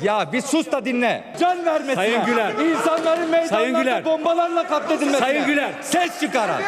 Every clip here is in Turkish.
Ya bir sus da dinle. Can vermesine. Sayın Güler. İnsanların meydanlarda Sayın Güler. bombalarla katledilmesine. Sayın Güler. Ses çıkaran.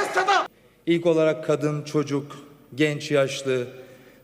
İlk olarak kadın, çocuk, genç, yaşlı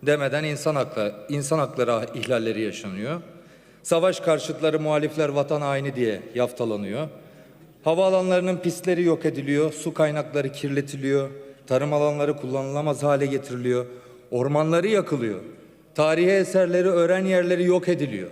demeden insan hakları, insan hakları ihlalleri yaşanıyor. Savaş karşıtları muhalifler vatan haini diye yaftalanıyor. Havaalanlarının pistleri yok ediliyor, su kaynakları kirletiliyor, tarım alanları kullanılamaz hale getiriliyor, ormanları yakılıyor, tarihi eserleri, öğren yerleri yok ediliyor.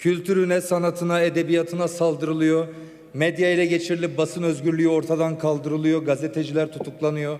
Kültürüne, sanatına, edebiyatına saldırılıyor. Medya ele geçirilip basın özgürlüğü ortadan kaldırılıyor. Gazeteciler tutuklanıyor.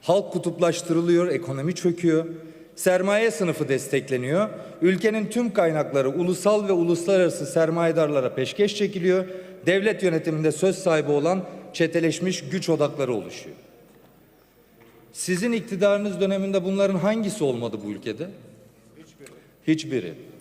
Halk kutuplaştırılıyor, ekonomi çöküyor. Sermaye sınıfı destekleniyor. Ülkenin tüm kaynakları ulusal ve uluslararası sermayedarlara peşkeş çekiliyor. Devlet yönetiminde söz sahibi olan çeteleşmiş güç odakları oluşuyor. Sizin iktidarınız döneminde bunların hangisi olmadı bu ülkede? Hiçbiri. Hiçbiri.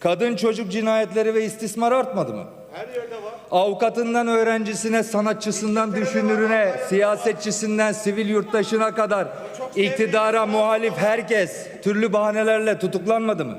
Kadın çocuk cinayetleri ve istismar artmadı mı? Her yerde var. Avukatından öğrencisine, sanatçısından düşünürüne, siyasetçisinden sivil yurttaşına kadar iktidara muhalif herkes türlü bahanelerle tutuklanmadı mı?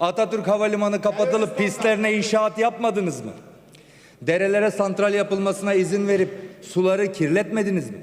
Atatürk Havalimanı kapatılıp pistlerine inşaat yapmadınız mı? Derelere santral yapılmasına izin verip suları kirletmediniz mi?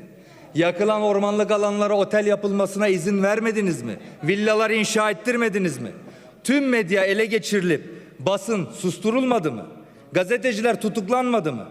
Yakılan ormanlık alanlara otel yapılmasına izin vermediniz mi? Villalar inşa ettirmediniz mi? Tüm medya ele geçirilip basın susturulmadı mı? Gazeteciler tutuklanmadı mı?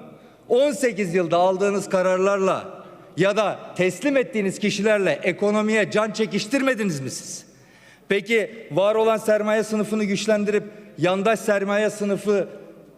18 yılda aldığınız kararlarla ya da teslim ettiğiniz kişilerle ekonomiye can çekiştirmediniz mi siz? Peki var olan sermaye sınıfını güçlendirip yandaş sermaye sınıfı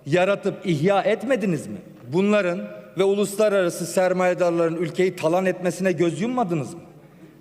yaratıp ihya etmediniz mi? Bunların ve uluslararası sermayedarların ülkeyi talan etmesine göz yummadınız mı?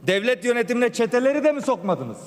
Devlet yönetimine çeteleri de mi sokmadınız?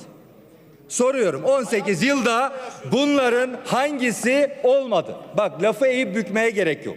Soruyorum 18 yılda bunların hangisi olmadı? Bak lafı eğip bükmeye gerek yok.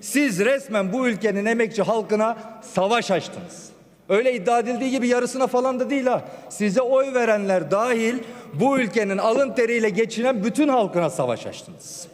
Siz resmen bu ülkenin emekçi halkına savaş açtınız. Öyle iddia edildiği gibi yarısına falan da değil ha. Size oy verenler dahil bu ülkenin alın teriyle geçinen bütün halkına savaş açtınız.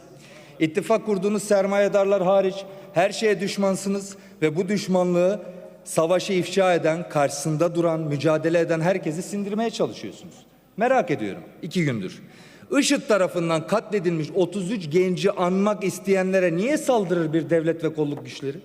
İttifak kurduğunuz sermayedarlar hariç her şeye düşmansınız ve bu düşmanlığı savaşı ifşa eden, karşısında duran, mücadele eden herkesi sindirmeye çalışıyorsunuz. Merak ediyorum iki gündür. IŞİD tarafından katledilmiş 33 genci anmak isteyenlere niye saldırır bir devlet ve kolluk güçleri?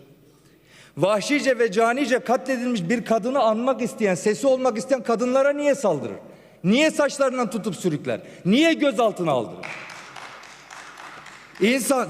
Vahşice ve canice katledilmiş bir kadını anmak isteyen, sesi olmak isteyen kadınlara niye saldırır? Niye saçlarından tutup sürükler? Niye gözaltına aldırır? İnsan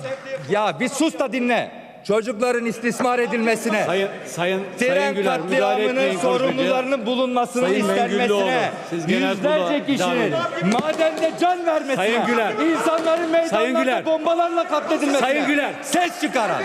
ya bir sus da dinle. Çocukların istismar edilmesine, Sayın Sayın Sayın tren Güler müdahale katliamının sorumlularının bulunmasının Sayın istenmesine, yüzlerce kişinin madende can vermesine, Sayın Güler. insanların meydanlarda Sayın Güler. bombalarla katledilmesine, Sayın Güler. ses çıkaran,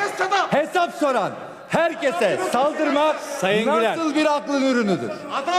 hesap soran, herkese saldırmak Sayın Güler. nasıl bir aklın ürünüdür?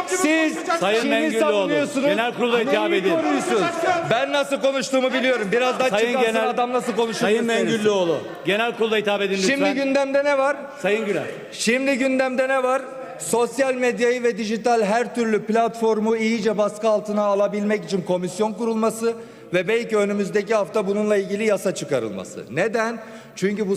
Siz Sayın kimi Mengüllüoğlu, savunuyorsunuz? genel kurula hitap neyi edin. koruyorsunuz? Ben nasıl konuştuğumu biliyorum. Birazdan Sayın çıkarsın Genel adam nasıl konuşur Sayın gösterirsin. Mengüllüoğlu genel kurula hitap edin lütfen. Şimdi gündemde ne var? Sayın Güler. Şimdi gündemde ne var? Sosyal medyayı ve dijital her türlü platformu iyice baskı altına alabilmek için komisyon kurulması ve belki önümüzdeki hafta bununla ilgili yasa çıkarılması. Neden? Çünkü bu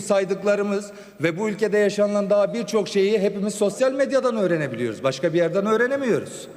saydıklarımız ve bu ülkede yaşanılan daha birçok şeyi hepimiz sosyal medyadan öğrenebiliyoruz. Başka bir yerden öğrenemiyoruz.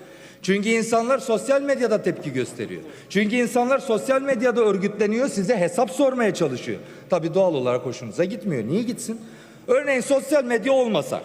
Çünkü insanlar sosyal medyada tepki gösteriyor. Çünkü insanlar sosyal medyada örgütleniyor, size hesap sormaya çalışıyor. Tabii doğal olarak hoşunuza gitmiyor. Niye gitsin? Örneğin sosyal medya olmasa,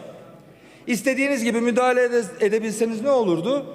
İstediğiniz gibi müdahale ede- edebilseniz ne olurdu?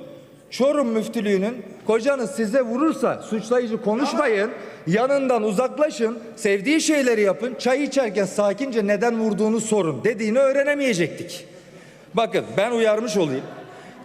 Çorum müftülüğünün kocanız size vurursa suçlayıcı konuşmayın, yanından uzaklaşın, sevdiği şeyleri yapın, çay içerken sakince neden vurduğunu sorun dediğini öğrenemeyecektik. Bakın ben uyarmış olayım.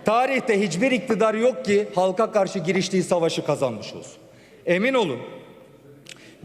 Tarihte hiçbir iktidar yok ki halka karşı giriştiği savaşı kazanmış olsun. Emin olun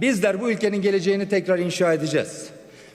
Bizler bu ülkenin geleceğini tekrar inşa edeceğiz.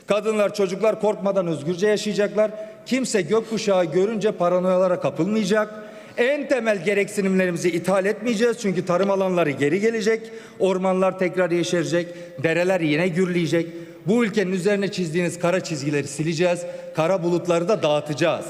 Kadınlar, çocuklar korkmadan özgürce yaşayacaklar. Kimse gökkuşağı görünce paranoyalara kapılmayacak. En temel gereksinimlerimizi ithal etmeyeceğiz çünkü tarım alanları geri gelecek, ormanlar tekrar yeşerecek, dereler yine gürleyecek. Bu ülkenin üzerine çizdiğiniz kara çizgileri sileceğiz, kara bulutları da dağıtacağız.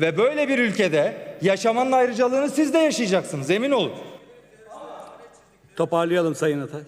Ve böyle bir ülkede yaşamanın ayrıcalığını siz de yaşayacaksınız emin olun. Toparlayalım Sayın Atay.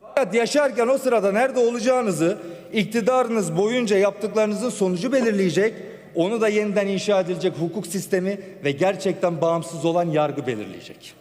Fakat yaşarken o sırada nerede olacağınızı iktidarınız boyunca yaptıklarınızın sonucu belirleyecek. Onu da yeniden inşa edilecek hukuk sistemi ve gerçekten bağımsız olan yargı belirleyecek.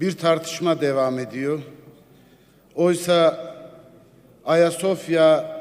Bir tartışma devam ediyor. Oysa Ayasofya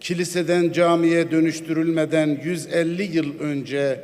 kiliseden camiye dönüştürülmeden 150 yıl önce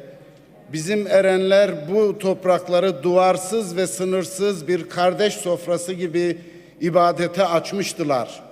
bizim erenler bu toprakları duvarsız ve sınırsız bir kardeş sofrası gibi ibadete açmıştılar.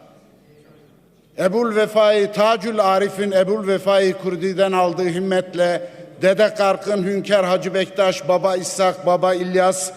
Ebul Vefai Tacül Arif'in Ebul Vefai Kurdi'den aldığı himmetle Dede Karkın, Hünkar Hacı Bektaş, Baba İshak, Baba İlyas,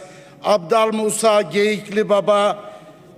Abdal Musa, Geyikli Baba,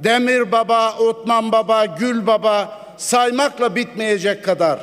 Demir Baba, Otman Baba, Gül Baba saymakla bitmeyecek kadar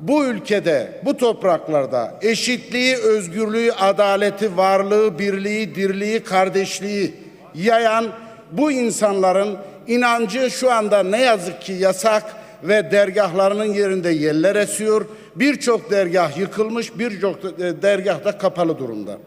bu ülkede, bu topraklarda eşitliği, özgürlüğü, adaleti, varlığı, birliği, dirliği, kardeşliği yayan bu insanların inancı şu anda ne yazık ki yasak ve dergahlarının yerinde yeller esiyor. Birçok dergah yıkılmış, birçok dergah da kapalı durumda.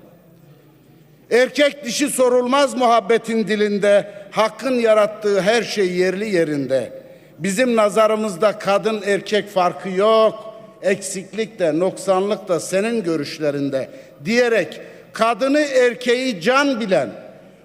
Erkek dişi sorulmaz muhabbetin dilinde, hakkın yarattığı her şey yerli yerinde. Bizim nazarımızda kadın erkek farkı yok. Eksiklik de, noksanlık da senin görüşlerinde diyerek kadını erkeği can bilen,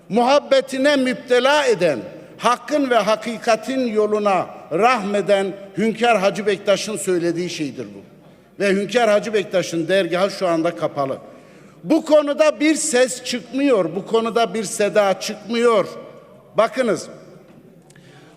muhabbetine müptela eden, hakkın ve hakikatin yoluna rahmeden Hünkar Hacı Bektaş'ın söylediği şeydir bu. Ve Hünkar Hacı Bektaş'ın dergahı şu anda kapalı. Bu konuda bir ses çıkmıyor, bu konuda bir seda çıkmıyor. Bakınız,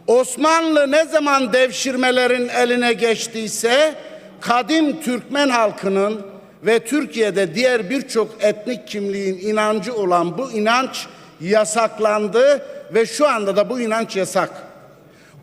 Osmanlı ne zaman devşirmelerin eline geçtiyse kadim Türkmen halkının ve Türkiye'de diğer birçok etnik kimliğin inancı olan bu inanç yasaklandı ve şu anda da bu inanç yasak.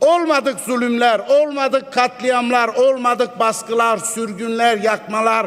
Olmadık zulümler, olmadık katliamlar, olmadık baskılar, sürgünler, yakmalar,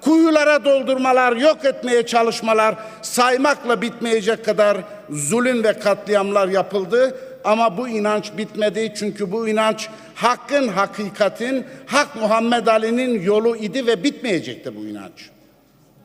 kuyulara doldurmalar, yok etmeye çalışmalar saymakla bitmeyecek kadar zulüm ve katliamlar yapıldı. Ama bu inanç bitmedi çünkü bu inanç hakkın, hakikatin, Hak Muhammed Ali'nin yolu idi ve bitmeyecekti bu inanç.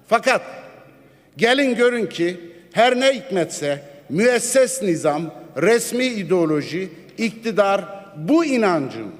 Fakat gelin görün ki her ne hikmetse müesses nizam, resmi ideoloji, iktidar bu inancın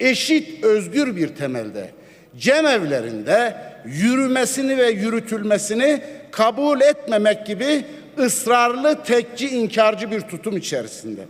eşit özgür bir temelde cemevlerinde yürümesini ve yürütülmesini kabul etmemek gibi ısrarlı tekçi inkarcı bir tutum içerisinde.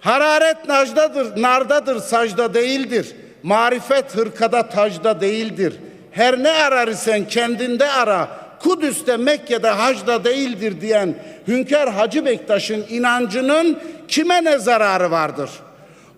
Hararet nacdadır, nardadır, sacda değildir. Marifet hırkada tacda değildir. Her ne arar isen kendinde ara. Kudüs'te Mekke'de hacda değildir diyen Hünkar Hacı Bektaş'ın inancının kime ne zararı vardır?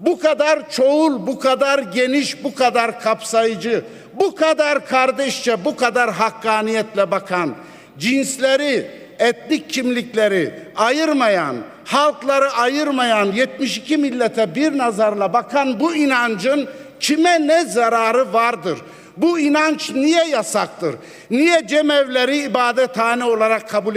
Bu kadar çoğul, bu kadar geniş, bu kadar kapsayıcı, bu kadar kardeşçe, bu kadar hakkaniyetle bakan, cinsleri, etnik kimlikleri ayırmayan, halkları ayırmayan 72 millete bir nazarla bakan bu inancın kime ne zararı vardır? Bu inanç niye yasaktır? Niye cemevleri ibadethane olarak kabul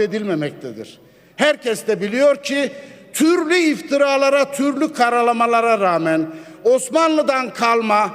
edilmemektedir? Herkes de biliyor ki türlü iftiralara, türlü karalamalara rağmen Osmanlı'dan kalma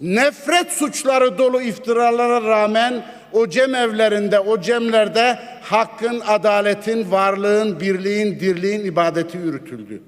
nefret suçları dolu iftiralara rağmen o cemevlerinde, o cemlerde hakkın, adaletin, varlığın, birliğin, dirliğin ibadeti yürütüldü.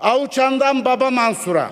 Avuçan'dan Baba Mansur'a,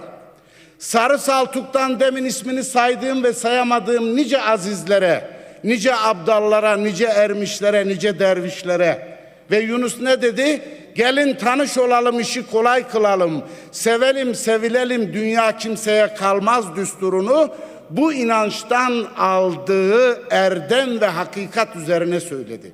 Sarı Saltuk'tan demin ismini saydığım ve sayamadığım nice azizlere, nice abdallara, nice ermişlere, nice dervişlere ve Yunus ne dedi? Gelin tanış olalım işi kolay kılalım. Sevelim sevilelim dünya kimseye kalmaz düsturunu bu inançtan aldığı erdem ve hakikat üzerine söyledi.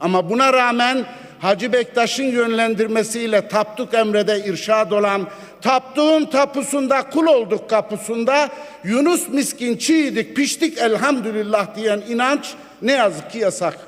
Ama buna rağmen Hacı Bektaş'ın yönlendirmesiyle taptuk emrede irşad olan taptuğun tapusunda kul olduk kapusunda Yunus miskin çiğdik piştik elhamdülillah diyen inanç ne yazık ki yasak.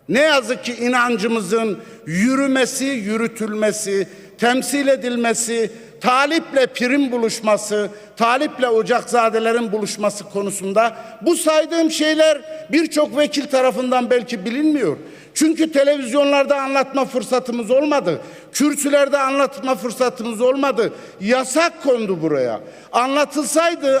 Ne yazık ki inancımızın yürümesi, yürütülmesi, temsil edilmesi, taliple prim buluşması, taliple ocakzadelerin buluşması konusunda bu saydığım şeyler birçok vekil tarafından belki bilinmiyor. Çünkü televizyonlarda anlatma fırsatımız olmadı. Kürsülerde anlatma fırsatımız olmadı. Yasak kondu buraya. Anlatılsaydı,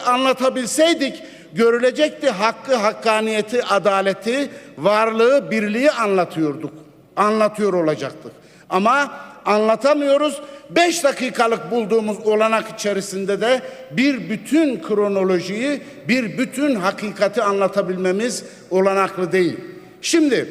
anlatabilseydik görülecekti hakkı, hakkaniyeti, adaleti, varlığı, birliği anlatıyorduk. Anlatıyor olacaktık. Ama anlatamıyoruz. Beş dakikalık bulduğumuz olanak içerisinde de bir bütün kronolojiyi, bir bütün hakikati anlatabilmemiz olanaklı değil. Şimdi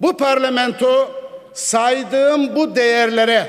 bu parlamento saydığım bu değerlere,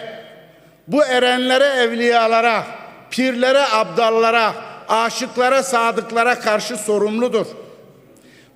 bu erenlere, evliyalara, pirlere, abdallara, aşıklara, sadıklara karşı sorumludur.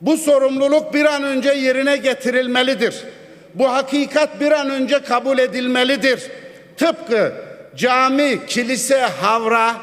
Bu sorumluluk bir an önce yerine getirilmelidir. Bu hakikat bir an önce kabul edilmelidir. Tıpkı cami, kilise, havra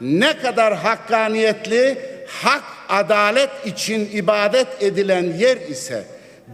ne kadar hakkaniyetli, hak, adalet için ibadet edilen yer ise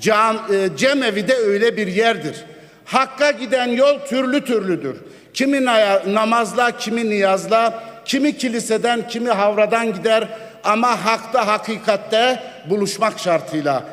cam, e, cemevi de öyle bir yerdir. Hakka giden yol türlü türlüdür. Kimi namazla, kimi niyazla, kimi kiliseden, kimi havradan gider ama hakta, hakikatte buluşmak şartıyla.